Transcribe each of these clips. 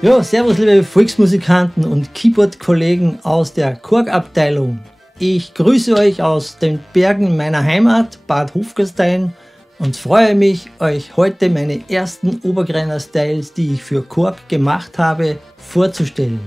Ja, servus liebe Volksmusikanten und Keyboard-Kollegen aus der Korg-Abteilung. Ich grüße euch aus den Bergen meiner Heimat, Bad Hofgastein und freue mich, euch heute meine ersten Obergreiner-Styles, die ich für Korg gemacht habe, vorzustellen.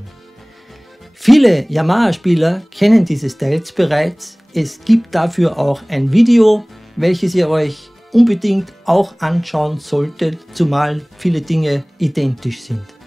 Viele Yamaha-Spieler kennen diese Styles bereits. Es gibt dafür auch ein Video, welches ihr euch unbedingt auch anschauen solltet, zumal viele Dinge identisch sind.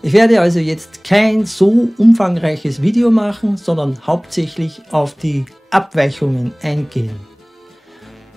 Ich werde also jetzt kein so umfangreiches Video machen, sondern hauptsächlich auf die Abweichungen eingehen.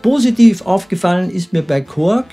Positiv aufgefallen ist mir bei Korg,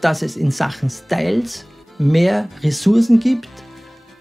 dass es in Sachen Styles mehr Ressourcen gibt.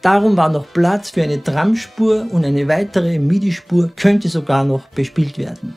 Darum war noch Platz für eine Drumspur und eine weitere MIDI-Spur könnte sogar noch bespielt werden.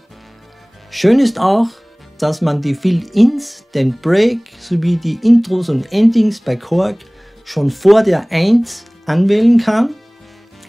Schön ist auch, dass man die Fill-Ins, den Break sowie die Intros und Endings bei Korg schon vor der 1 anwählen kann.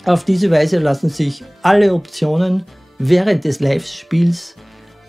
Auf diese Weise lassen sich alle Optionen während des Live-Spiels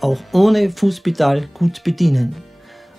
auch ohne Fußpedal gut bedienen.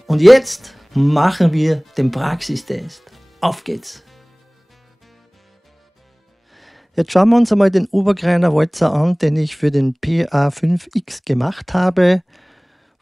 Und jetzt machen wir den Praxistest. Auf geht's! Jetzt schauen wir uns einmal den Obergreiner Walzer an, den ich für den PA5X gemacht habe.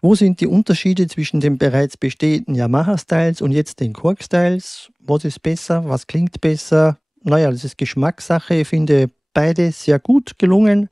Wo sind die Unterschiede zwischen den bereits bestehenden Yamaha-Styles und jetzt den Korg-Styles? Was ist besser? Was klingt besser? Naja, das ist Geschmackssache. Ich finde beide sehr gut gelungen.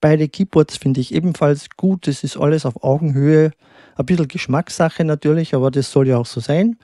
Beide Keyboards finde ich ebenfalls gut. Das ist alles auf Augenhöhe. Ein bisschen Geschmackssache natürlich, aber das soll ja auch so sein.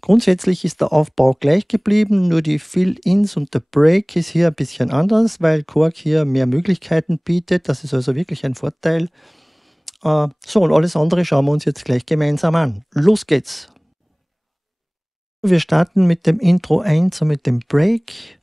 Grundsätzlich ist der Aufbau gleich geblieben, nur die Fill-Ins und der Break ist hier ein bisschen anders, weil Korg hier mehr Möglichkeiten bietet. Das ist also wirklich ein Vorteil. Äh, so, und alles andere schauen wir uns jetzt gleich gemeinsam an. Los geht's! Wir starten mit dem Intro 1 und mit dem Break.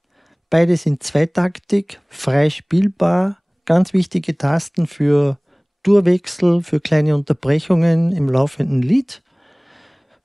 Beide sind zweitaktig, frei spielbar. Ganz wichtige Tasten für Durchwechsel, für kleine Unterbrechungen im laufenden Lied.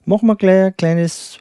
Machen wir gleich ein kleines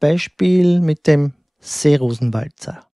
Beispiel mit dem Seerosenwalzer.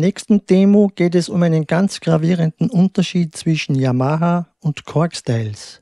Nächsten Demo geht es um einen ganz gravierenden Unterschied zwischen Yamaha und Korg Styles.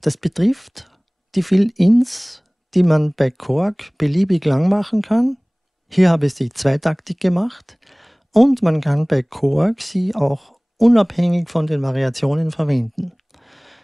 Das betrifft die Fill-Ins, die man bei Korg beliebig lang machen kann. Hier habe ich sie zweitaktig gemacht und man kann bei Korg sie auch unabhängig von den Variationen verwenden.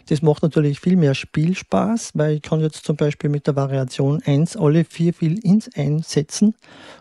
Das macht natürlich viel mehr Spielspaß, weil ich kann jetzt zum Beispiel mit der Variation 1 alle vier Fill-Ins einsetzen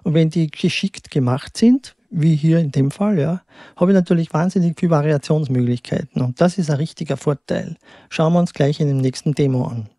und wenn die geschickt gemacht sind, wie hier in dem Fall, ja, habe ich natürlich wahnsinnig viele Variationsmöglichkeiten und das ist ein richtiger Vorteil. Schauen wir uns gleich in dem nächsten Demo an.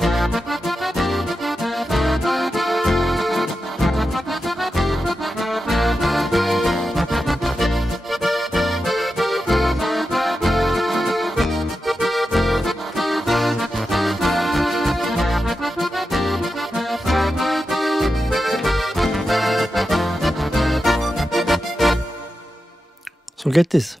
So geht es.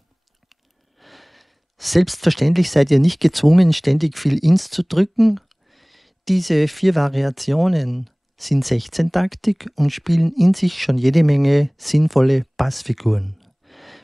Selbstverständlich seid ihr nicht gezwungen, ständig viel ins zu drücken. Diese vier Variationen sind 16-taktig und spielen in sich schon jede Menge sinnvolle Bassfiguren.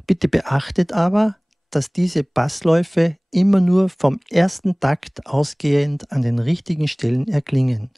Bitte beachtet aber, dass diese Bassläufe immer nur vom ersten Takt ausgehend an den richtigen Stellen erklingen.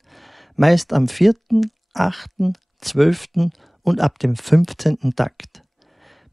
Meist am vierten, achten, zwölften und ab dem 15. Takt.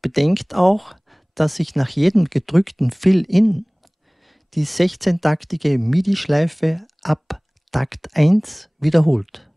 Bedenkt auch, dass sich nach jedem gedrückten Fill-In die 16-taktige MIDI-Schleife ab Takt 1 wiederholt.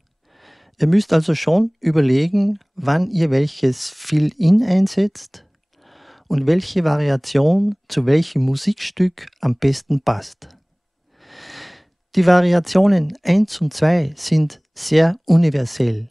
Ihr müsst also schon überlegen, wann ihr welches Fill-In einsetzt und welche Variation zu welchem Musikstück am besten passt. Die Variationen 1 und 2 sind sehr universell.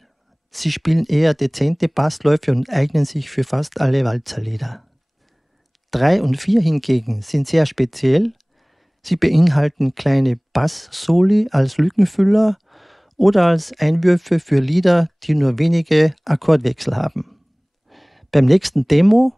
Sie spielen eher dezente Bassläufe und eignen sich für fast alle Walzerlieder. 3 und 4 hingegen sind sehr speziell. Sie beinhalten kleine Bass-Soli als Lückenfüller oder als Einwürfe für Lieder, die nur wenige Akkordwechsel haben. Beim nächsten Demo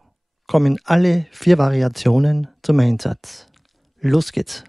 kommen alle vier Variationen zum Einsatz. Los geht's!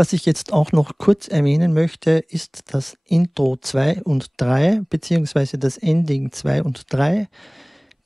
Was ich jetzt auch noch kurz erwähnen möchte, ist das Intro 2 und 3, beziehungsweise das Ending 2 und 3.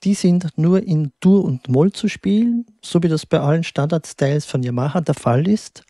Die sind nur in Dur und Moll zu spielen, so wie das bei allen Standard-Styles von Yamaha der Fall ist.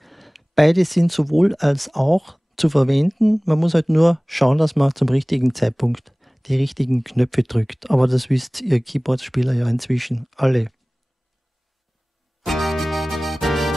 Beide sind sowohl als auch zu verwenden. Man muss halt nur schauen, dass man zum richtigen Zeitpunkt die richtigen Knöpfe drückt. Aber das wisst ihr Keyboard-Spieler ja inzwischen alle.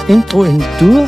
Intro in Dur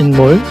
in Moll.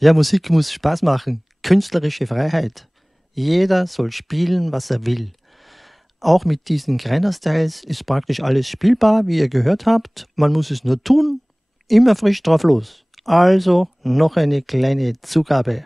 Ja, Musik muss Spaß machen. Künstlerische Freiheit. Jeder soll spielen, was er will. Auch mit diesen Greiner-Styles ist praktisch alles spielbar, wie ihr gehört habt. Man muss es nur tun, immer frisch drauf los. Also noch eine kleine Zugabe.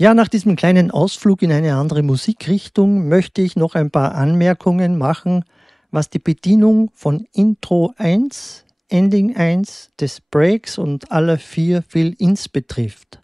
Ja, nach diesem kleinen Ausflug in eine andere Musikrichtung möchte ich noch ein paar Anmerkungen machen, was die Bedienung von Intro 1, Ending 1, des Breaks und aller vier Fill-Ins betrifft.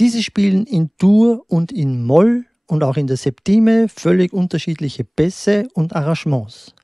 Diese spielen in Dur und in Moll und auch in der Septime völlig unterschiedliche Bässe und Arrangements.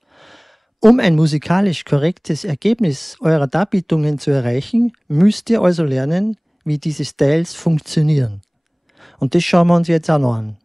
Um ein musikalisch korrektes Ergebnis eurer Darbietungen zu erreichen, müsst ihr also lernen, wie diese Styles funktionieren. Und das schauen wir uns jetzt auch noch an.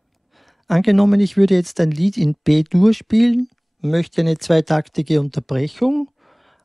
Angenommen, ich würde jetzt ein Lied in B-Dur spielen, möchte eine zweitaktige Unterbrechung,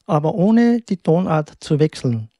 aber ohne die Tonart zu wechseln.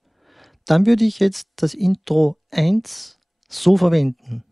Dann würde ich jetzt das Intro 1 so verwenden.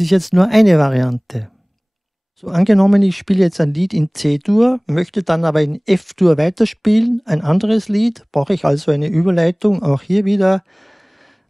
Ist jetzt nur eine Variante. So angenommen, ich spiele jetzt ein Lied in C-Dur, möchte dann aber in F-Dur weiterspielen, ein anderes Lied, brauche ich also eine Überleitung, auch hier wieder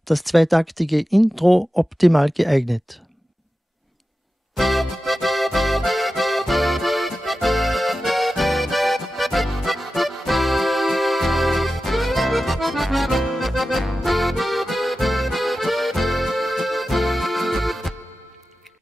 das zweitaktige Intro optimal geeignet.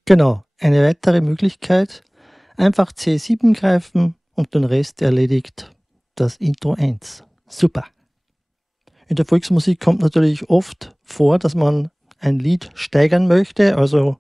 Genau, eine weitere Möglichkeit, einfach C7 greifen und den Rest erledigt das Intro 1. Super. In der Volksmusik kommt natürlich oft vor, dass man ein Lied steigern möchte, also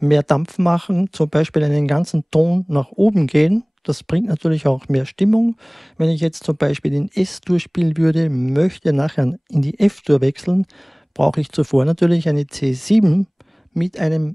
mehr Dampf machen, zum Beispiel einen ganzen Ton nach oben gehen. Das bringt natürlich auch mehr Stimmung. Wenn ich jetzt zum Beispiel in S-Dur spielen würde, möchte nachher in die F-Dur wechseln, brauche ich zuvor natürlich eine C7 mit einem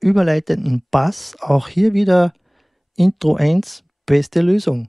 überleitenden Bass. Auch hier wieder Intro 1, beste Lösung.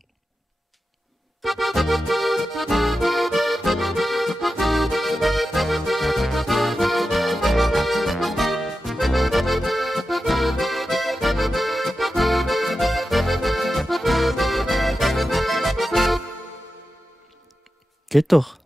Geht doch.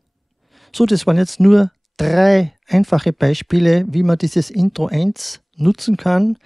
So, das waren jetzt nur drei einfache Beispiele, wie man dieses Intro 1 nutzen kann.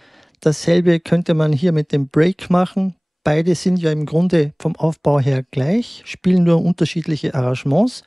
Dasselbe könnte man hier mit dem Break machen. Beide sind ja im Grunde vom Aufbau her gleich, spielen nur unterschiedliche Arrangements.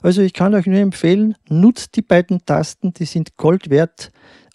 Also ich kann euch nur empfehlen, nutzt die beiden Tasten, die sind Gold wert,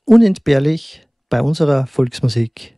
unentbehrlich bei unserer Volksmusik.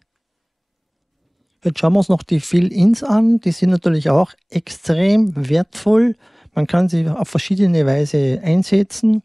Jetzt schauen wir uns noch die Fill-Ins an. Die sind natürlich auch extrem wertvoll. Man kann sie auf verschiedene Weise einsetzen.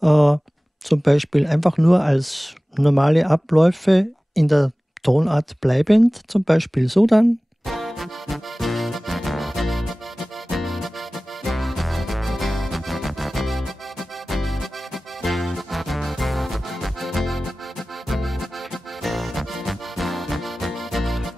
Äh, zum Beispiel einfach nur als normale Abläufe in der Tonart bleibend, zum Beispiel so dann.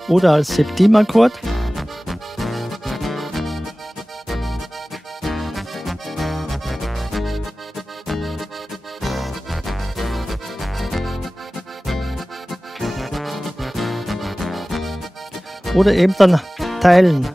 Oder als Septimakkord. Oder eben dann teilen.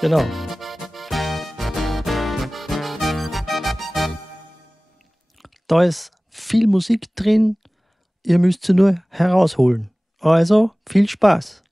Genau. Da ist viel Musik drin, ihr müsst sie nur herausholen. Also viel Spaß!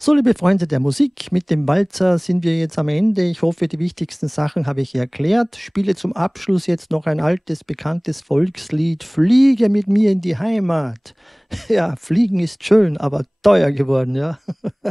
So, liebe Freunde der Musik, mit dem Walzer sind wir jetzt am Ende. Ich hoffe, die wichtigsten Sachen habe ich erklärt. Spiele zum Abschluss jetzt noch ein altes, bekanntes Volkslied. Fliege mit mir in die Heimat. Ja, fliegen ist schön, aber teuer geworden, ja.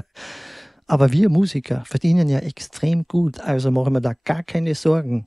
Aber wir Musiker verdienen ja extrem gut, also machen wir da gar keine Sorgen.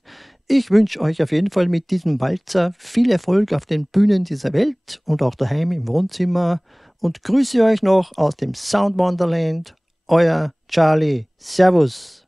Ich wünsche euch auf jeden Fall mit diesem Walzer viel Erfolg auf den Bühnen dieser Welt und auch daheim im Wohnzimmer und grüße euch noch aus dem Sound Wonderland. Euer Charlie. Servus.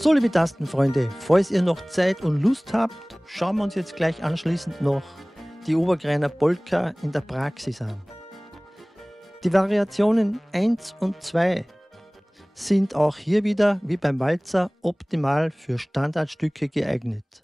So, liebe Tastenfreunde, falls ihr noch Zeit und Lust habt, schauen wir uns jetzt gleich anschließend noch die Obergreiner Polka in der Praxis an. Die Variationen 1 und 2 sind auch hier wieder, wie beim Walzer, optimal für Standardstücke geeignet.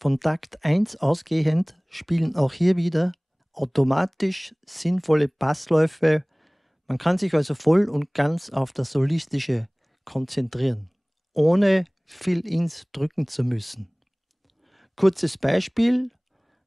Von Takt 1 ausgehend spielen auch hier wieder automatisch sinnvolle Passläufe. Man kann sich also voll und ganz auf das Solistische konzentrieren, ohne viel ins drücken zu müssen. Kurzes Beispiel: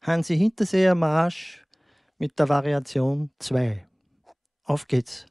Hansi Hinterseher Marsch mit der Variation 2. Auf geht's!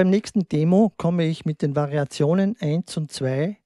Beim nächsten Demo komme ich mit den Variationen 1 und 2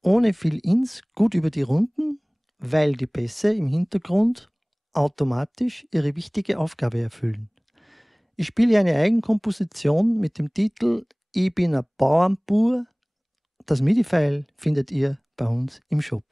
ohne viel Ins gut über die Runden, weil die Bässe im Hintergrund automatisch ihre wichtige Aufgabe erfüllen. Ich spiele eine Eigenkomposition mit dem Titel Ich bin ein Bauernbur. Das MIDI-File findet ihr bei uns im Shop.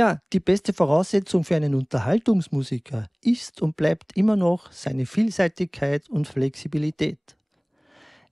Ja, die beste Voraussetzung für einen Unterhaltungsmusiker ist und bleibt immer noch seine Vielseitigkeit und Flexibilität.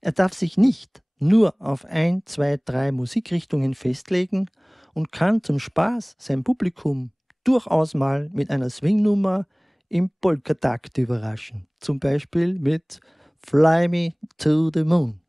Er darf sich nicht nur auf ein, zwei, drei Musikrichtungen festlegen und kann zum Spaß sein Publikum durchaus mal mit einer Swingnummer im Polkatakt überraschen. Zum Beispiel mit Fly Me to the Moon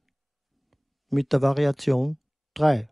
mit der Variation 3.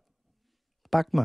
Packen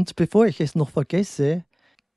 Und bevor ich es noch vergesse,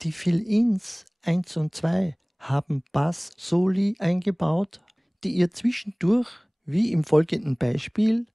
die Fill-Ins 1 und 2 haben Bass-Soli eingebaut, die ihr zwischendurch, wie im folgenden Beispiel,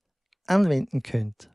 anwenden könnt.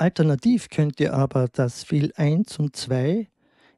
Alternativ könnt ihr aber das Fill 1 und 2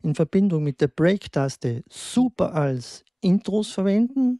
in Verbindung mit der Break-Taste super als Intros verwenden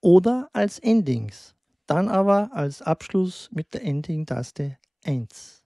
oder als Endings. Dann aber als Abschluss mit der Ending-Taste 1.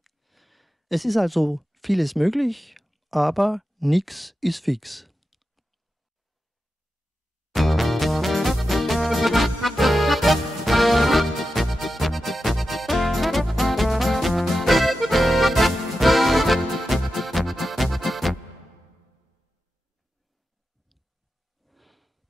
Es ist also vieles möglich, aber nichts ist fix.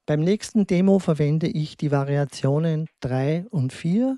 Beim nächsten Demo verwende ich die Variationen 3 und 4,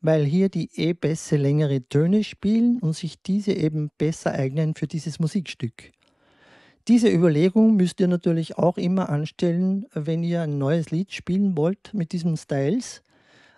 weil hier die E-Bässe längere Töne spielen und sich diese eben besser eignen für dieses Musikstück. Diese Überlegung müsst ihr natürlich auch immer anstellen, wenn ihr ein neues Lied spielen wollt mit diesen Styles.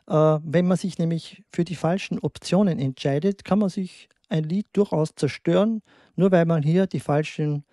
Äh, wenn man sich nämlich für die falschen Optionen entscheidet, kann man sich ein Lied durchaus zerstören, nur weil man hier die falschen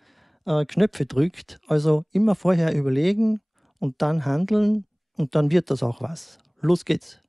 äh, Knöpfe drückt. Also immer vorher überlegen, und dann handeln und dann wird das auch was. Los geht's.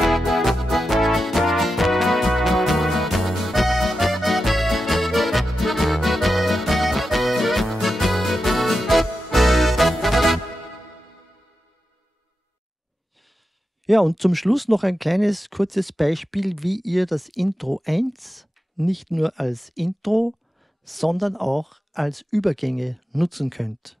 Ja, und zum Schluss noch ein kleines kurzes Beispiel, wie ihr das Intro 1 nicht nur als Intro, sondern auch als Übergänge nutzen könnt.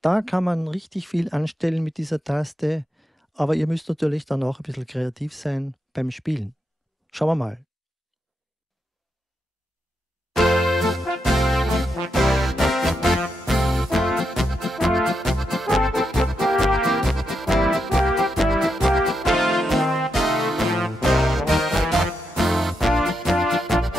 Da kann man richtig viel anstellen mit dieser Taste, aber ihr müsst natürlich dann auch ein bisschen kreativ sein beim Spielen. Schauen wir mal.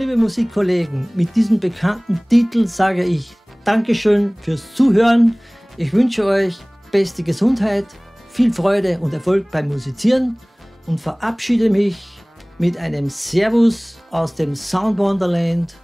Liebe Musikkollegen, mit diesem bekannten Titel sage ich Dankeschön fürs Zuhören. Ich wünsche euch beste Gesundheit, viel Freude und Erfolg beim Musizieren und verabschiede mich mit einem Servus aus dem Sound Wonderland.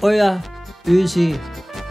Euer Ösi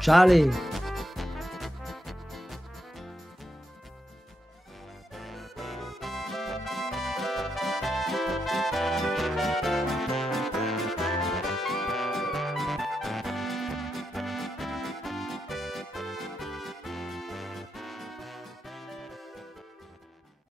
Charlie.